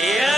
Yeah!